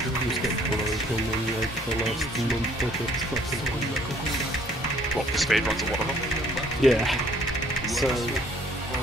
just get broken in like the last month or fucking What, the speed runs are one of them? Yeah. So, how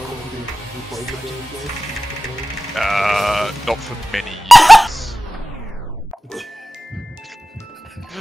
long have you you played the game, guys? Uh, not for many years.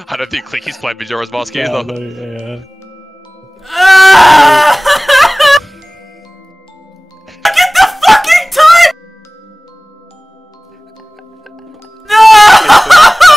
I don't think Clicky's played Majora's Mask Yeah, either. no, yeah.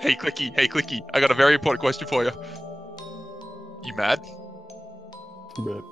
Hey Clicky, hey Clicky, I got a very important question for you. You mad? But